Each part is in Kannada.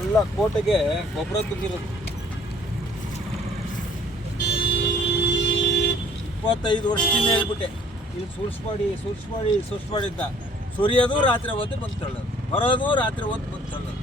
ಎಲ್ಲ ಕೋಟೆಗೆ ಗೊಬ್ಬರ ತುಂಬಿರೋದು. ಇಪ್ಪತ್ತೈದು ವರ್ಷದಿಂದ ಹೇಳ್ಬಿಟ್ಟೆ. ಇಲ್ಲಿ ಸುರ್ಸ್ ಮಾಡಿ ಸುರ್ಸ್ ಮಾಡಿ ಸುರ್ಸ್ ಮಾಡಿ ಅಂತ. ಸುರಿಯೋದು ರಾತ್ರಿ ಹೊತ್ತು ಬಂದು ತಳ್ಳೋದು. ಬರೋದು ರಾತ್ರಿ ಹೊತ್ತು ಬಂದು ತಳ್ಳೋದು.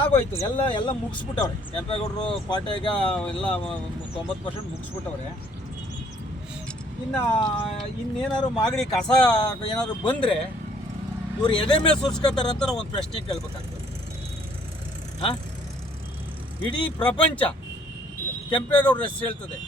ಆಗೋಯ್ತು. ಎಲ್ಲ ಎಲ್ಲ ಮುಗಿಸ್ಬಿಟ್ಟವ್ರೆ. ಕೆಂಪೇಗೌಡರು, ಕೋಟೆಗ ಎಲ್ಲ ತೊಂಬತ್ತು ಪರ್ಸೆಂಟ್ ಮುಗಿಸ್ಬಿಟ್ಟವ್ರೆ. ಇನ್ನು, ಇನ್ನೇನಾದ್ರು ಮಾಗಡಿ ಕಸ ಏನಾದರೂ ಬಂದರೆ ಇವ್ರು ಎದೆ ಮೇಲೆ ಸುರ್ಸ್ಕೊತಾರೆ ಅಂತ ನಾವು ಒಂದು ಪ್ರಶ್ನೆ ಕೇಳ್ಬೇಕಾಗ್ತದೆ. ಹಾಂ? ಇಡೀ ಪ್ರಪಂಚ ಕೆಂಪೇಗೌಡರ ಹೆಸರು ಹೇಳ್ತದೆ.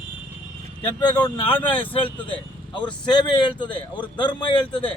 ಕೆಂಪೇಗೌಡ ನಾಡಿನ ಹೆಸರು ಹೇಳ್ತದೆ. ಅವ್ರ ಸೇವೆ ಹೇಳ್ತದೆ, ಅವ್ರ ಧರ್ಮ ಹೇಳ್ತದೆ.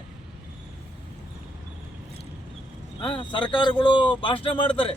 ಸರ್ಕಾರಗಳು ಭಾಷಣ ಮಾಡ್ತಾರೆ.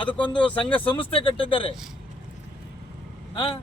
ಅದಕ್ಕೊಂದು ಸಂಘ ಸಂಸ್ಥೆ ಕಟ್ಟಿದ್ದಾರೆ.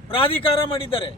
ಪ್ರಾಧಿಕಾರ ಮಾಡಿದ್ದಾರೆ.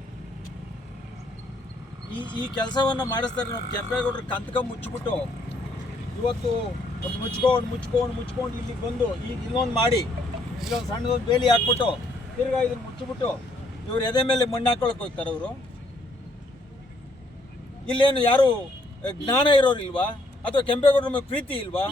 ಈ ಈ ಕೆಲಸವನ್ನು ಮಾಡಿಸ್ತಾರೆ ನಾವು ಕೆಂಪೇಗೌಡರು ಕಂತಕ ಮುಚ್ಚಿಬಿಟ್ಟು ಇವತ್ತು ಒಂದು ಮುಚ್ಕೊಂಡು ಮುಚ್ಕೊಂಡು ಮುಚ್ಕೊಂಡು ಇಲ್ಲಿಗೆ ಬಂದು ಈಗ ಇನ್ನೊಂದು ಮಾಡಿ, ಇಲ್ಲೊಂದು ಸಣ್ಣದೊಂದು ಬೇಲಿ ಹಾಕ್ಬಿಟ್ಟು ತಿರ್ಗಾ ಇದನ್ನು ಮುಚ್ಚಿಬಿಟ್ಟು ಇವ್ರು ಎದೆ ಮೇಲೆ ಮಣ್ಣು ಹಾಕೊಳಕ್ಕೆ ಹೋಗ್ತಾರೆ ಅವರು ಇಲ್ಲೇನು ಯಾರು ಜ್ಞಾನ ಇರೋರು ಇಲ್ವಾ? ಅಥವಾ ಕೆಂಪೇಗೌಡರ ಮೇಲೆ ಪ್ರೀತಿ ಇಲ್ವಾ?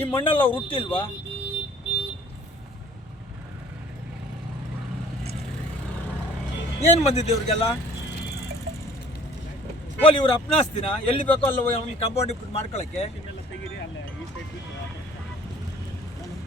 ಈ ಮಣ್ಣಲ್ಲಿ ಅವ್ರು ಹುಟ್ಟಿಲ್ವಾ? ಏನು ಬಂದಿದೆ ಇವ್ರಿಗೆಲ್ಲ? ಓಲಿ ಇವ್ರು ಅಪ್ನಾಸ್ತಿನ? ಎಲ್ಲಿ ಬೇಕೋ ಅಲ್ಲ ಅವ್ನಿಗೆ ಕಾಂಪೌಂಡ್ ಮಾಡ್ಕೊಳಕ್ಕೆ?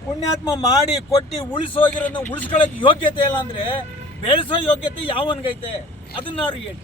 ಪುಣ್ಯಾತ್ಮ ಮಾಡಿ ಕೊಟ್ಟು ಉಳಿಸೋಗಿರೋದನ್ನ ಉಳಿಸ್ಕೊಳ್ಳೋಕೆ ಯೋಗ್ಯತೆ ಇಲ್ಲ ಅಂದ್ರೆ ಬೆಳೆಸೋ ಯೋಗ್ಯತೆ ಯಾವನ್ಗೈತೆ? ಅದನ್ನ ಅವ್ರಿಗೆ ಹೇಳಿ.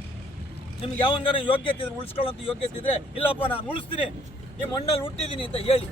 ನಿಮ್ಗೆ ಯಾವನ್ಗಾರ ಯೋಗ್ಯತೆ ಇದ್ರೆ ಉಳಿಸ್ಕೊಳ್ಳೋಂಥ ಯೋಗ್ಯತೆ ಇದ್ರೆ ಇಲ್ಲಪ್ಪ ನಾನು ಉಳಿಸ್ತೀನಿ. ನಿಮ್ಮ ಮಣ್ಣಲ್ಲಿ ಹುಟ್ಟಿದ್ದೀನಿ ಅಂತ ಹೇಳಿ.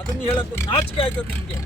ಅದನ್ನ ಹೇಳೋದು ನಾಚಿಕೆ ಆಯ್ತು ನಿಮಗೆ.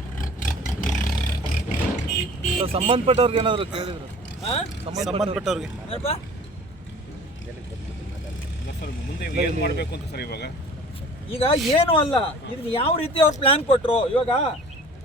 ಸಂಬಂಧಪಟ್ಟವ್ರಿಗೆ ಏನಾದರೂ ಕೇಳಿದ್ರು. ಸಂಬಂಧಪಟ್ಟವ್ರಿಗೆ. ಮುಂದೆ ಏನು ಮಾಡಬೇಕು ಅಂತ ಸರ್ ಇವಾಗ? ಈಗ ಏನು ಅಲ್ಲ ಇದನ್ನ ಯಾವ ರೀತಿ ಅವ್ರು ಪ್ಲಾನ್ ಕೊಟ್ಟರು ಇವಾಗ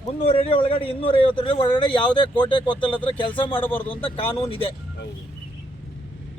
ಮುನ್ನೂರು ಅಡಿ ಒಳಗಡೆ ಇನ್ನೂರ ಐವತ್ತು ಅಡಿ ಒಳಗಡೆ ಯಾವುದೇ ಕೋಟೆ ಕೊತ್ತಲ ಹತ್ರ ಕೆಲಸ ಮಾಡಬಾರ್ದು ಅಂತ ಕಾನೂನು ಇದೆ.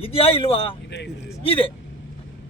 ಇದೆಯಾ ಇಲ್ವಾ? ಇದೆ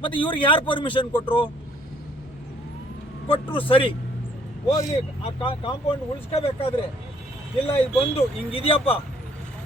ಮತ್ತೆ ಇವ್ರಿಗೆ ಯಾರು ಪರ್ಮಿಷನ್ ಕೊಟ್ಟರು ಕೊಟ್ಟರು ಸರಿ. ಹೋಗಿ ಆ ಕಾಂಪೌಂಡ್ ಉಳಿಸ್ಕೋಬೇಕಾದ್ರೆ ಇಲ್ಲ ಇದು ಬಂದು ಹಿಂಗಿದೆಯಪ್ಪ.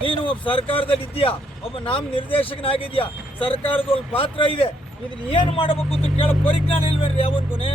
ನೀನು ಒಬ್ಬ ಸರ್ಕಾರದಲ್ಲಿ ಇದೆಯಾ ಒಬ್ಬ ನಾಮ ನಿರ್ದೇಶಕನಾಗಿದ್ಯಾ? ಸರ್ಕಾರದ ಒಂದು ಪಾತ್ರ ಇದೆ. ಇದನ್ನ ಏನು ಮಾಡಬೇಕು ಅಂತ ಕೇಳೋ ಪರಿಜ್ಞಾನ ಇಲ್ವೇನ್ರಿ ಯಾವನ್ಗುನೇ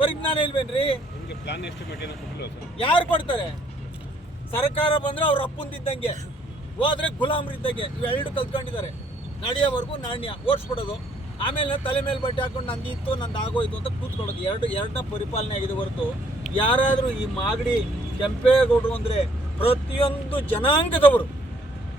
ಪರಿಜ್ಞಾನ ಇಲ್ವೇನ್ರಿ? ಯಾರು ಕೊಡ್ತಾರೆ? ಸರ್ಕಾರ ಬಂದ್ರೆ ಅವ್ರ ಅಪ್ಪಂದಿದ್ದಂಗೆ ಹೋದ್ರೆ ಗುಲಾಮ್ರಿದ್ದಂಗೆ ಇವೆರಡು ಕಲ್ತ್ಕೊಂಡಿದ್ದಾರೆ. ನಡೆಯೋವರೆಗೂ ನಾಣ್ಯ. ಓಡಿಸ್ಬಿಡೋದು. ಆಮೇಲೆ ತಲೆ ಮೇಲೆ ಬಟ್ಟೆ ಹಾಕೊಂಡು ನಂದು ಇತ್ತು ನಂದು ಆಗೋಯ್ತು ಅಂತ ಕೂತ್ಕೊಳ್ಳೋದು. ಎರಡು ಎರಡನ್ನ ಪರಿಪಾಲನೆ ಆಗಿದೆ ಹೊರತು. ಯಾರಾದರೂ ಈ ಮಾಗಡಿ ಕೆಂಪೇಗೌಡರು ಅಂದರೆ ಪ್ರತಿಯೊಂದು ಜನಾಂಗದವರು.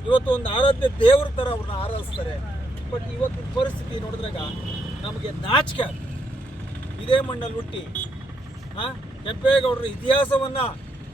ಇವತ್ತು ಒಂದು ಆರಾಧ್ಯ ದೇವ್ರ ಥರ ಅವ್ರನ್ನ ಆರಾಧಿಸ್ತಾರೆ. ಬಟ್ ಇವತ್ತಿನ ಪರಿಸ್ಥಿತಿ ನೋಡಿದ್ರಾಗ ನಮಗೆ ನಾಚಿಕೆ. ಇದೇ ಮಣ್ಣಲ್ಲಿ ಹುಟ್ಟಿ ಆ, ಕೆಂಪೇಗೌಡರ ಇತಿಹಾಸವನ್ನ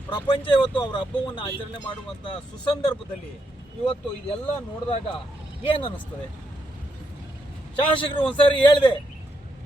ಪ್ರಪಂಚ ಇವತ್ತು ಅವರ ಹಬ್ಬವನ್ನು ಆಚರಣೆ ಮಾಡುವಂಥ ಸುಸಂದರ್ಭದಲ್ಲಿ ಇವತ್ತು ಇದೆಲ್ಲ ನೋಡಿದಾಗ ಏನು ಅನ್ನಿಸ್ತದೆ? ಶಾಸಕರು ಒಂದ್ಸರಿ ಹೇಳಿದೆ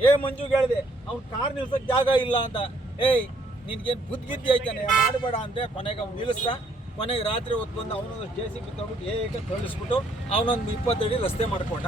ಏ ಮಂಜುಗೆ ಹೇಳಿದೆ ಅವ್ನು ಕಾರ್ ನಿಲ್ಸಕ್ಕೆ ಜಾಗ ಇಲ್ಲ ಅಂತ. ಏಯ್ ನಿನ್ಗೇನು ಬುದ್ಧಿಗಿದ್ದಿ ಐತಾನೆ? ಮಾಡಬೇಡ ಅಂದೆ ಕೊನೆಗೆ ಅವ್ನು ನಿಲ್ಲಿಸ್ದ ಕೊನೆಗೆ ರಾತ್ರಿ ಹೊತ್ತು ಬಂದು ಅವನೊಂದು ಜೆ ಸಿ ಬಿ ತೊಗೊಂಡು ಏಕ ತಳಿಸ್ಬಿಟ್ಟು ಅವನೊಂದು ಇಪ್ಪತ್ತಡಿ ರಸ್ತೆ ಮಾಡಿಕೊಂಡ.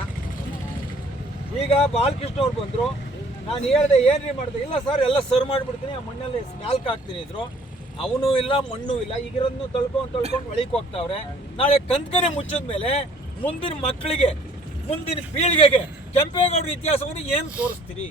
ಈಗ ಬಾಲಕೃಷ್ಣ ಅವ್ರು ಬಂದರು. ನಾನು ಹೇಳಿದೆ ಏನ್ರಿ ಮಾಡಿದೆ? ಇಲ್ಲ ಸರ್, ಎಲ್ಲ ಸರ್ ಮಾಡಿಬಿಡ್ತೀನಿ. ಆ ಮಣ್ಣಲ್ಲಿ ಸ್ಮ್ಯಾಲ್ಕ್ ಹಾಕ್ತೀನಿ, ಇದ್ರು. ಅವನು ಇಲ್ಲ, ಮಣ್ಣು ಇಲ್ಲ. ಈಗಿರೋದನ್ನು ತಳ್ಕೊಂಡು ತಳ್ಕೊಂಡು ಒಳಗೆ ಹೋಗ್ತಾವ್ರೆ. ನಾಳೆ ಕಂತ್ಕನೆ ಮುಚ್ಚಿದ ಮೇಲೆ ಮುಂದಿನ ಮಕ್ಕಳಿಗೆ, ಮುಂದಿನ ಪೀಳಿಗೆಗೆ ಕೆಂಪೇಗೌಡರ ಇತಿಹಾಸವನ್ನು ಏನು ತೋರಿಸ್ತೀರಿ?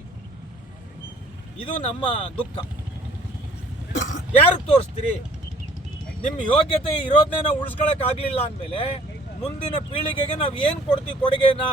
ಇದು ನಮ್ಮ ದುಃಖ. ಯಾರು ತೋರಿಸ್ತೀರಿ? ನಿಮ್ಮ ಯೋಗ್ಯತೆ ಇರೋದನ್ನೇ ನಾವು ಉಳಿಸ್ಕೊಳಕ್ ಆಗ್ಲಿಲ್ಲ ಅಂದಮೇಲೆ ಮುಂದಿನ ಪೀಳಿಗೆಗೆ ನಾವು ಏನು ಕೊಡ್ತೀವಿ ಕೊಡುಗೆನ?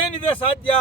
ಏನಿದೆ ಸಾಧ್ಯ?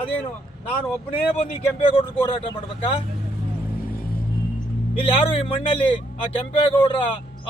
ಅದೇನು, ನಾನು ಒಬ್ಬನೇ ಬಂದು ಈ ಕೆಂಪೇಗೌಡರಿಗೆ ಹೋರಾಟ ಮಾಡ್ಬೇಕಾ? ಇಲ್ಲಿ ಯಾರು ಈ ಮಣ್ಣಲ್ಲಿ ಆ ಕೆಂಪೇಗೌಡರ,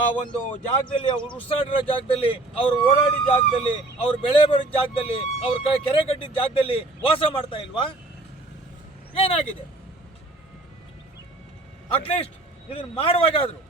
ಆ ಒಂದು ಜಾಗದಲ್ಲಿ ಅವ್ರು ಉಸಿರಾಡಿರೋ ಜಾಗದಲ್ಲಿ, ಅವ್ರು ಓಡಾಡಿದ ಜಾಗದಲ್ಲಿ, ಅವ್ರು ಬೆಳೆ ಬರೋ ಜಾಗದಲ್ಲಿ, ಅವ್ರ ಕೆರೆ ಕಟ್ಟಿದ ಜಾಗದಲ್ಲಿ ವಾಸ ಮಾಡ್ತಾ ಇಲ್ವಾ? ಏನಾಗಿದೆ? ಅಟ್ಲೀಸ್ಟ್ ಇದನ್ನ ಮಾಡುವಾಗಾದರೂ.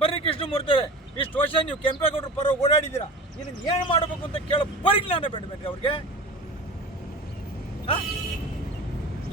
ಬರ್ರಿ ಕೃಷ್ಣಮೂರ್ತಿ ಇಷ್ಟು ವರ್ಷ ನೀವು ಕೆಂಪೇಗೌಡರ ಪರ ಓಡಾಡಿದ್ದೀರಾ? ಇದನ್ನ ಏನು ಮಾಡಬೇಕು ಅಂತ ಕೇಳೋ ಪರಿಜ್ಞಾನ ಬೇಡಬೇಡ್ರಿ ಅವ್ರಿಗೆ?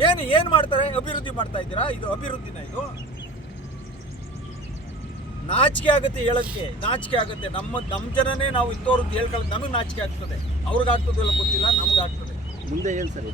ಏನು ಏನು ಮಾಡ್ತಾರೆ? ಅಭಿವೃದ್ಧಿ ಮಾಡ್ತಾ ಇದ್ದೀರಾ? ಇದು ಅಭಿವೃದ್ಧಿನ ಇದು? ನಾಚಿಕೆ ಆಗುತ್ತೆ ಹೇಳೋದಕ್ಕೆ. ನಾಚಿಕೆ ಆಗುತ್ತೆ. ನಮ್ಮ ನಮ್ಮ ಜನನೇ ನಾವು ಇಂಥವ್ರದ್ದು ಹೇಳ್ಕೊಳ್ಳೋದು ನಮಗೆ ನಾಚಿಕೆ ಆಗ್ತದೆ. ಅವ್ರಿಗಾಗ್ತದಲ್ಲ ಗೊತ್ತಿಲ್ಲ ನಮಗಾಗ್ತದೆ ಮುಂದೆ ಏನು ಸರ್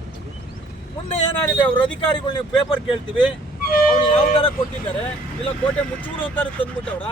ಮುಂದೆ ಏನಾಗಿದೆ? ಅವ್ರ ಅಧಿಕಾರಿಗಳು ನೀವು ಪೇಪರ್ ಕೇಳ್ತೀವಿ. ಅವ್ನು ಯಾವ ಥರ ಕೊಟ್ಟಿದ್ದಾರೆ? ಇಲ್ಲ ಕೋಟೆ ಮುಚ್ಚುವುದು ಅಂತಾರೆ ತಂದ್ಬಿಟ್ಟವ್ರ?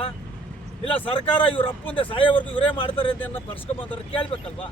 ಇಲ್ಲ ಸರ್ಕಾರ ಇವ್ರ ಅಪ್ಪಂದೆ ಸಾಯೋವರೆಗೂ ಇವರೇ ಮಾಡ್ತಾರೆ ಅಂತ ಬರ್ಸ್ಕೊಂಬಂದ್ರೆ ಕೇಳ್ಬೇಕಲ್ವಾ?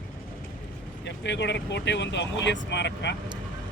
ಕೆಂಪೇಗೌಡರ ಕೋಟೆ ಒಂದು ಅಮೂಲ್ಯ ಸ್ಮಾರಕ.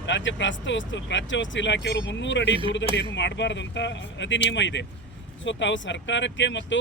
ರಾಜ್ಯ ಪ್ರಾಸ್ತ ವಸ್ತು ಪ್ರಾಚ್ಯ ವಸ್ತು ಇಲಾಖೆಯವರು ಮುನ್ನೂರು ಅಡಿ ದೂರದಲ್ಲಿ ಏನು ಮಾಡಬಾರ್ದಂತ ಅಧಿನಿಯಮ ಇದೆ. ಸೊ ತಾವು ಸರ್ಕಾರಕ್ಕೆ ಮತ್ತು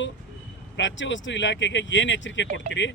ಪ್ರಾಚ್ಯ ವಸ್ತು ಇಲಾಖೆಗೆ ಏನು ಎಚ್ಚರಿಕೆ ಕೊಡ್ತೀರಿ?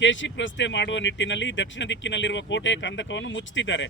ಕೇಶಿ ಪ್ರಸ್ತೆ ಮಾಡುವ ನಿಟ್ಟಿನಲ್ಲಿ, ದಕ್ಷಿಣ ದಿಕ್ಕಿನಲ್ಲಿರುವ ಕೋಟೆ ಕಂದಕವನ್ನು ಮುಚ್ಚುತ್ತಿದ್ದಾರೆ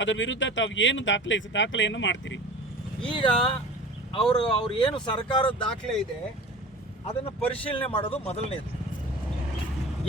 ಅದರ ವಿರುದ್ಧ ತಾವು ಏನು ದಾಖಲೆ, ದಾಖಲೆಯನ್ನು ಮಾಡ್ತೀರಿ? ಈಗ ಅವರು, ಅವ್ರು ಏನು ಸರ್ಕಾರದ ದಾಖಲೆ ಇದೆ, ಅದನ್ನು ಪರಿಶೀಲನೆ ಮಾಡೋದು ಮೊದಲನೇದು.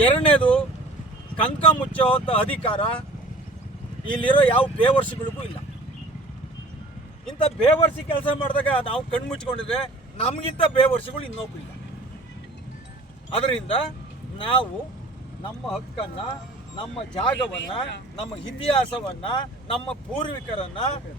ಎರಡನೇದು, ಕಂಕ ಮುಚ್ಚುವಂಥ ಅಧಿಕಾರ ಇಲ್ಲಿರೋ ಯಾವ ಬೇವರ್ಸಿಗಳಿಗೂ ಇಲ್ಲ. ಇಂಥ ಬೇವರ್ಸಿ ಕೆಲಸ ಮಾಡಿದಾಗ ನಾವು ಕಣ್ಣು ಮುಚ್ಕೊಂಡಿದ್ರೆ ನಮಗಿಂತ ಬೇವರ್ಸಿಗಳು ಇನ್ನೊಬ್ರು ಇಲ್ಲ. ಅದರಿಂದ ನಾವು ನಮ್ಮ ಹಕ್ಕನ್ನ ನಮ್ಮ ಜಾಗವನ್ನ, ನಮ್ಮ ಇತಿಹಾಸವನ್ನ, ನಮ್ಮ ಪೂರ್ವಿಕರನ್ನ,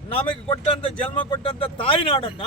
ನಮಗೆ ಕೊಟ್ಟಂತ ಜನ್ಮ, ಕೊಟ್ಟಂತ ತಾಯಿನಾಡನ್ನ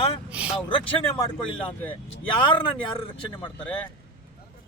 ನಾವು ರಕ್ಷಣೆ ಮಾಡ್ಕೊಳ್ಳಿಲ್ಲ ಅಂದ್ರೆ ಯಾರನ್ನ ಯಾರು ರಕ್ಷಣೆ ಮಾಡ್ತಾರೆ?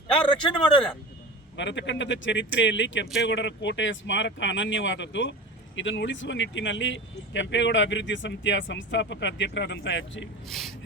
ಯಾರು ರಕ್ಷಣೆ ಮಾಡೋರು ಯಾರು? ಭರತಖಂಡದ ಚರಿತ್ರೆಯಲ್ಲಿ ಕೆಂಪೇಗೌಡರ ಕೋಟೆಯ ಸ್ಮಾರಕ ಅನನ್ಯವಾದದ್ದು. ಇದನ್ನು ಉಳಿಸುವ ನಿಟ್ಟಿನಲ್ಲಿ ಕೆಂಪೇಗೌಡ ಅಭಿವೃದ್ಧಿ ಸಮಿತಿಯ ಸಂಸ್ಥಾಪಕ ಅಧ್ಯಕ್ಷರಾದಂಥ ಎಚ್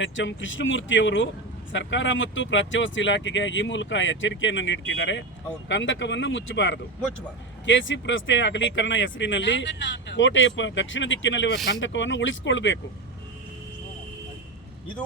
ಎಚ್ ಎಂ ಕೃಷ್ಣಮೂರ್ತಿಯವರು ಸರ್ಕಾರ ಮತ್ತು ಪ್ರಾಚ್ಯವಸ್ತು ಇಲಾಖೆಗೆ ಈ ಮೂಲಕ ಎಚ್ಚರಿಕೆಯನ್ನು ನೀಡ್ತಿದ್ದಾರೆ. ಕಂದಕವನ್ನು ಮುಚ್ಚಬಾರದು. ಕೆಸಿಪ್ ಕೆಸಿ ರಸ್ತೆ ಅಗಲೀಕರಣ ಹೆಸರಿನಲ್ಲಿ ಕೋಟೆಯ ಪ- ದಕ್ಷಿಣ ದಿಕ್ಕಿನಲ್ಲಿರುವ ಕಂದಕವನ್ನು ಉಳಿಸಿಕೊಳ್ಬೇಕು. ಇದು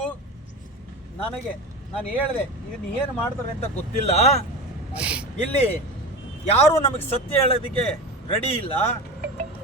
ನನಗೆ ನಾನು ಹೇಳಿದೆ ಇದನ್ನ ಏನು ಮಾಡ್ತಾರೆ ಅಂತ ಗೊತ್ತಿಲ್ಲ. ಇಲ್ಲಿ ಯಾರು ನಮಗೆ ಸತ್ಯ ಹೇಳೋದಕ್ಕೆ ರೆಡಿ ಇಲ್ಲ.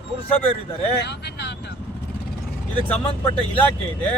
ಪುರಸಭೆಯವರಿದ್ದಾರೆ ಇದಕ್ಕೆ ಸಂಬಂಧಪಟ್ಟ ಇಲಾಖೆ ಇದೆ.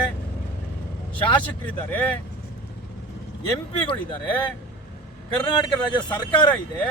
ಶಾಸಕರಿದ್ದಾರೆ. ಎಂ ಪಿಗಳಿದ್ದಾರೆ ಕರ್ನಾಟಕ ರಾಜ್ಯ ಸರ್ಕಾರ ಇದೆ.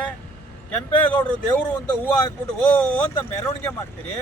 ಕೆಂಪೇಗೌಡರು ದೇವರು ಅಂತ ಹೂವು ಹಾಕ್ಬಿಟ್ಟು, ಓ ಅಂತ ಮೆರವಣಿಗೆ ಮಾಡ್ತೀರಿ.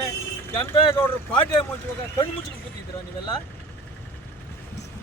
ಕೆಂಪೇಗೌಡರು ಪಾಟೆ ಮುಚ್ಚುವಾಗ ಕಣ್ಣು ಮುಚ್ಚಿ ಕೂತಿದ್ದೀರಾ ನೀವೆಲ್ಲ?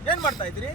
ಏನು ಮಾಡ್ತಾ ಇದ್ದೀರಿ?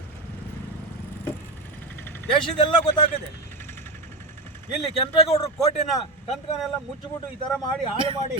ದೇಶದೆಲ್ಲ ಗೊತ್ತಾಗಿದೆ ಇಲ್ಲಿ ಕೆಂಪೇಗೌಡರು ಕೋಟೆನ ತಂತ್ರನೆಲ್ಲ ಮುಚ್ಚಿಬಿಟ್ಟು ಈ ಥರ ಮಾಡಿ, ಹಾಳು ಮಾಡಿ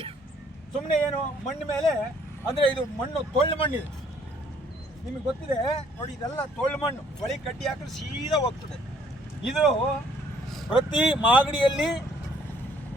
ಸುಮ್ಮನೆ ಏನು ಮಣ್ಣು ಮೇಲೆ, ಅಂದರೆ ಇದು ಮಣ್ಣು, ತೊಳ್ಳು ಮಣ್ಣಿದೆ. ನಿಮಗೆ ಗೊತ್ತಿದೆ, ನೋಡಿ ಇದೆಲ್ಲ ತೊಳ್ಳು ಮಣ್ಣು ಬಳಿ ಕಟ್ಟಿ ಹಾಕಿದ್ರೆ ಸೀದಾ ಹೋಗ್ತದೆ. ಇದು ಪ್ರತಿ ಮಾಗಡಿಯಲ್ಲಿ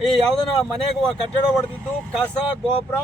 ಈ ಯಾವುದನ್ನ ಮನೆಗೆ ಕಟ್ಟಡ ಹೊಡೆದಿದ್ದು ಕಸ, ಗೋಪ್ರ,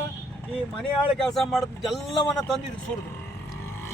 ಈ ಮನೆಯಾಳು ಕೆಲಸ ಮಾಡಿದ್ದು ಎಲ್ಲವನ್ನ ತಂದಿದ್ರು ಸುರಿದು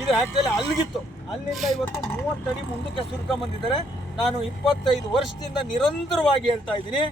ಇದು ಆ್ಯಕ್ಚುಲಿ ಅಲ್ಲಿಗಿತ್ತು ಅಲ್ಲಿಂದ ಇವತ್ತು ಮೂವತ್ತಡಿ ಮುಂದಕ್ಕೆ ಸುರ್ಕೊಂಬಂದಿದ್ದಾರೆ ನಾನು ಇಪ್ಪತ್ತೈದು ವರ್ಷದಿಂದ ನಿರಂತರವಾಗಿ ಹೇಳ್ತಾ ಇದ್ದೀನಿ.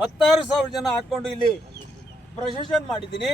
ಹತ್ತಾರು ಸಾವಿರ ಜನ ಹಾಕ್ಕೊಂಡು ಇಲ್ಲಿ ಪ್ರೊಸೆಷನ್ ಮಾಡಿದ್ದೀನಿ.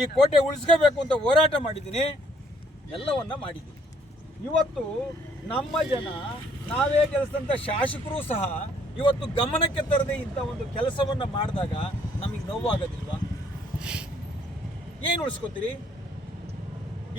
ಈ ಕೋಟೆ ಉಳಿಸ್ಕೋಬೇಕು ಅಂತ ಹೋರಾಟ ಮಾಡಿದ್ದೀನಿ. ಎಲ್ಲವನ್ನ ಮಾಡಿದ್ದೀವಿ ಇವತ್ತು ನಮ್ಮ ಜನ ನಾವೇ ಕೆಲಸದಂಥ ಶಾಸಕರು ಸಹ ಇವತ್ತು ಗಮನಕ್ಕೆ ತರದೆ ಇಂಥ ಒಂದು ಕೆಲಸವನ್ನು ಮಾಡಿದಾಗ ನಮಗೆ ನೋವಾಗೋದಿಲ್ವಾ? ಏನು ಉಳಿಸ್ಕೋತೀರಿ?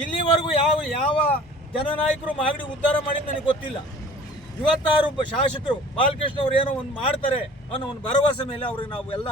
ಇಲ್ಲಿವರೆಗೂ ಯಾವ ಯಾವ ಜನನಾಯಕರು ಮಾಗಡಿ ಉದ್ಧಾರ ಮಾಡಿದ್ದು ನನಗೆ ಗೊತ್ತಿಲ್ಲ. ಇವತ್ತಾರು ಶಾಸಕರು ಬಾಲಕೃಷ್ಣ ಅವ್ರು ಏನೋ ಒಂದು ಮಾಡ್ತಾರೆ ಅನ್ನೋ ಒಂದು ಭರವಸೆ ಮೇಲೆ ಅವ್ರಿಗೆ ನಾವು ಎಲ್ಲ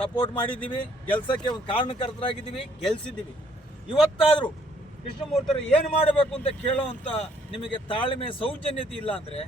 ಸಪೋರ್ಟ್ ಮಾಡಿದ್ದೀವಿ. ಕೆಲಸಕ್ಕೆ ಒಂದು ಕಾರಣಕರ್ತರಾಗಿದ್ದೀವಿ. ಗೆಲ್ಸಿದ್ದೀವಿ. ಇವತ್ತಾದರೂ ಕೃಷ್ಣಮೂರ್ತರು ಏನು ಮಾಡಬೇಕು ಅಂತ ಕೇಳೋವಂಥ ನಿಮಗೆ ತಾಳ್ಮೆ ಸೌಜನ್ಯತೆ ಇಲ್ಲ ಅಂದರೆ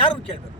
ಯಾರನ್ನು ಕೇಳಬೇಕು?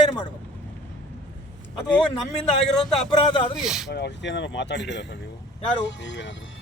ಏನು ಮಾಡಬೇಕು? ಅದು ನಮ್ಮಿಂದ ಆಗಿರುವಂಥ ಅಪರಾಧ ಆದ್ರೆ ಏನಾದ್ರು ಮಾತಾಡಿದ್ದೀರಾ ಸರ್ ನೀವು? ಯಾರು?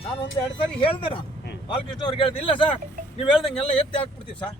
ನಾನು ಒಂದು ಎರಡು ಸಾರಿ ಹೇಳ್ದೆ ನಾನು. ಬಾಲಕೃಷ್ಣ ಅವ್ರಿಗೆ ಹೇಳ್ದೆ ಇಲ್ಲ ಸರ್ ನೀವು ಹೇಳ್ದಂಗೆಲ್ಲ ಎತ್ತಿ ಹಾಕ್ಬಿಡ್ತೀವಿ ಸರ್.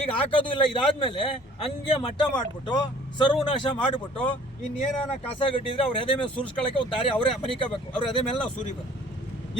ಈಗ ಹಾಕೋದು ಇಲ್ಲ ಇದಾದ್ಮೇಲೆ ಹಂಗೆ ಮಟ್ಟ ಮಾಡಿಬಿಟ್ಟು ಸರ್ವನಾಶ ಮಾಡಿಬಿಟ್ಟು ಇನ್ನೇನಾನ ಕಸ ಗಟ್ಟಿದ್ರೆ ಅವ್ರ ಎದೆ ಮೇಲೆ ಸುರಿಸ್ಕೊಳ್ಳೋಕೆ ಒಂದು ದಾರಿ ಅವರೇ ಮನಿಕಬೇಕು ಅವ್ರ ಎದೆ ಮೇಲೆ ನಾವು ಸುರಿಬೇಕು.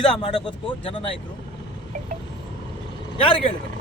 ಇದಾ ಮಾಡೋ ಬದುಕು ಜನನಾಯಕರು ಯಾರಿಗೆ ಹೇಳಿದ್ರು?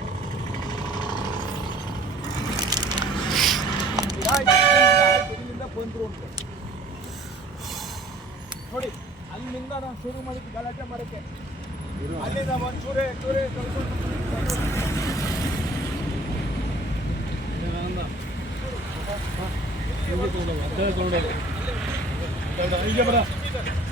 ಬಂದರು ಅಂತ ನೋಡಿ, ಅಲ್ಲಿಂದ ನಾನು ಶುರು ಮಾಡಿದ್ದು ಗಲಾಟೆ ಮಾಡೋಕ್ಕೆ. ಅಲ್ಲಿಂದ ಒಂದು ಚೂರೇ ಚೂರೇ ಕಳ್ಕೊಂಡು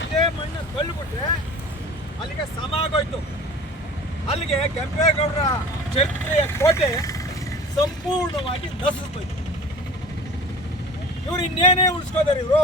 ಇದೇ ಮಣ್ಣು ತಳ್ಳಿಬಿಟ್ರೆ ಅಲ್ಲಿಗೆ ಸಮ ಆಗೋಯ್ತು ಅಲ್ಲಿಗೆ ಕೆಂಪೇಗೌಡರ ಚರಿತ್ರೆಯ ಕೋಟೆ ಸಂಪೂರ್ಣವಾಗಿ ನಸಿಸ್ಬೇಕು ಇವ್ರು ಇನ್ನೇನೇ ಉಳಿಸ್ಕೋದಾರೆ ಇವರು?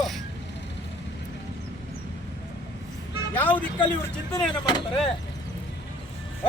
ಯಾವ ದಿಕ್ಕಲ್ಲಿ ಇವರು ಚಿಂತನೆಯನ್ನು ಮಾಡ್ತಾರೆ?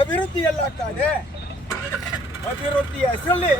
ಅಭಿವೃದ್ಧಿ ಎಲ್ಲಾಗ್ತಾ ಇದೆ ಅಭಿವೃದ್ಧಿಯ ಹೆಸರಲ್ಲಿ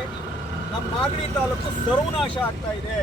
ನಮ್ಮ ಮಾಗಡಿ ತಾಲೂಕು ಸರ್ವನಾಶ ಆಗ್ತಾ ಇದೆ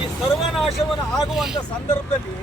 ಈ ಸರ್ವನಾಶವನ್ನು ಆಗುವಂಥ ಸಂದರ್ಭದಲ್ಲಿ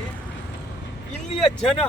ಇಲ್ಲಿಯ ಜನ,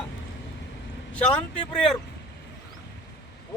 ಶಾಂತಿ ಪ್ರಿಯರು,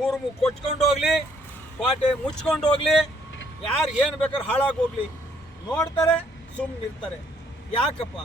ಊರು ಕೊಚ್ಕೊಂಡು ಹೋಗ್ಲಿ, ಪಾಟೆ ಮುಚ್ಕೊಂಡು ಹೋಗ್ಲಿ, ಯಾರು ಏನು ಬೇಕಾದ್ರೆ ಹಾಳಾಗಿ ಹೋಗ್ಲಿ, ನೋಡ್ತಾರೆ ಸುಮ್ಮನಿರ್ತಾರೆ ಯಾಕಪ್ಪ?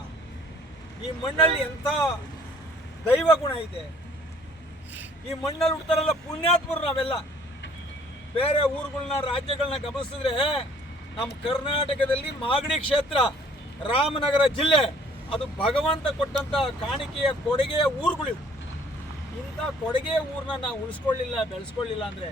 ಈ ಮಣ್ಣಲ್ಲಿ ಎಂಥ ದೈವ ಗುಣ ಇದೆ? ಈ ಮಣ್ಣಲ್ಲಿ ಹುಡ್ತಾರಲ್ಲ ಪುಣ್ಯಾತ್ಮರು ನಾವೆಲ್ಲ. ಬೇರೆ ಊರುಗಳನ್ನ ರಾಜ್ಯಗಳನ್ನ ಗಮನಿಸಿದ್ರೆ ನಮ್ಮ ಕರ್ನಾಟಕದಲ್ಲಿ ಮಾಗಡಿ ಕ್ಷೇತ್ರ ರಾಮನಗರ ಜಿಲ್ಲೆ, ಅದು ಭಗವಂತ ಕೊಟ್ಟಂತ ಕಾಣಿಕೆಯ ಕೊಡುಗೆಯ ಊರುಗಳು ಇವು. ಇಂಥ ಕೊಡುಗೆ ಊರನ್ನ ನಾವು ಉಳಿಸ್ಕೊಳ್ಳಿಲ್ಲ, ಬೆಳೆಸ್ಕೊಳ್ಳಿಲ್ಲ ಅಂದರೆ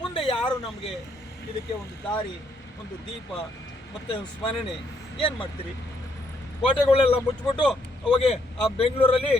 ಮುಂದೆ ಯಾರು ನಮಗೆ ಇದಕ್ಕೆ ಒಂದು ದಾರಿ, ಒಂದು ದೀಪ ಮತ್ತು ಸ್ಮರಣೆ ಏನು ಮಾಡ್ತೀರಿ? ಕೋಟೆಗಳೆಲ್ಲ ಮುಚ್ಚಿಬಿಟ್ಟು ಅವಾಗೆ ಆ ಬೆಂಗಳೂರಲ್ಲಿ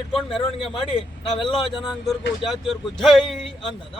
ಇಟ್ಕೊಂಡು ಮೆರವಣಿಗೆ ಮಾಡಿ ನಾವೆಲ್ಲ ಜನಾಂಗದವ್ರಿಗೂ, ಜಾತಿಯವ್ರಿಗೂ ಜೈ ಅಂದದ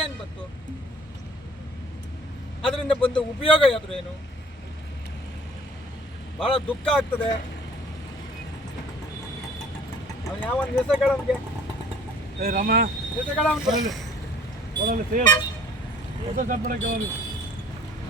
ಏನು ಬಂತು? ಅದರಿಂದ ಬಂದ ಉಪಯೋಗ ಯಾವ್ದು ಏನು ಬಹಳ ದುಃಖ ಆಗ್ತದೆ. ಯಾವ ಏ ರಾಮ.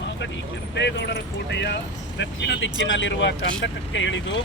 ಮಾಗಡಿ ಕೆಂಪೇಗೌಡರ ಕೋಟೆಯ ದಕ್ಷಿಣ ದಿಕ್ಕಿನಲ್ಲಿರುವ ಕಂದಕಕ್ಕೆ ಇಳಿದು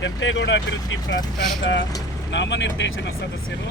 ಕೆಂಪೇಗೌಡ ಅಭಿವೃದ್ಧಿ ಪ್ರಾಧಿಕಾರದ ನಾಮನಿರ್ದೇಶನ ಸದಸ್ಯರು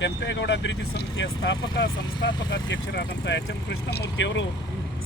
ಕೆಂಪೇಗೌಡ ಅಭಿವೃದ್ಧಿ ಸಂಸ್ಥೆಯ ಸ್ಥಾಪಕ ಸಂಸ್ಥಾಪಕ ಅಧ್ಯಕ್ಷರಾದಂಥ ಎಚ್ ಎಂ ಕೃಷ್ಣಮೂರ್ತಿಯವರು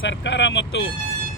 ಸರ್ಕಾರ ಮತ್ತು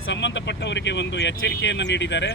ಸಂಬಂಧಪಟ್ಟವರಿಗೆ ಒಂದು ಎಚ್ಚರಿಕೆಯನ್ನು ನೀಡಿದ್ದಾರೆ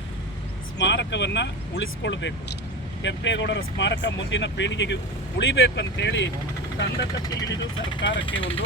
ಸ್ಮಾರಕವನ್ನು ಉಳಿಸ್ಕೊಳ್ಬೇಕು. ಕೆಂಪೇಗೌಡರ ಸ್ಮಾರಕ ಮುಂದಿನ ಪೀಳಿಗೆಗೆ ಉಳಿಬೇಕಂತೇಳಿ ಕಂದಕಕ್ಕೆ ಹಿಡಿದು ಸರ್ಕಾರಕ್ಕೆ ಒಂದು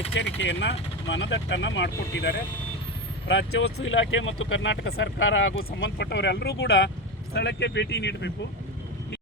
ಎಚ್ಚರಿಕೆಯನ್ನು ಮನದಟ್ಟನ್ನು ಮಾಡಿಕೊಟ್ಟಿದ್ದಾರೆ. ರಾಜ್ಯ ವಸ್ತು ಇಲಾಖೆ ಮತ್ತು ಕರ್ನಾಟಕ ಸರ್ಕಾರ ಹಾಗೂ ಸಂಬಂಧಪಟ್ಟವರೆಲ್ಲರೂ ಕೂಡ ಸ್ಥಳಕ್ಕೆ ಭೇಟಿ ನೀಡಬೇಕು.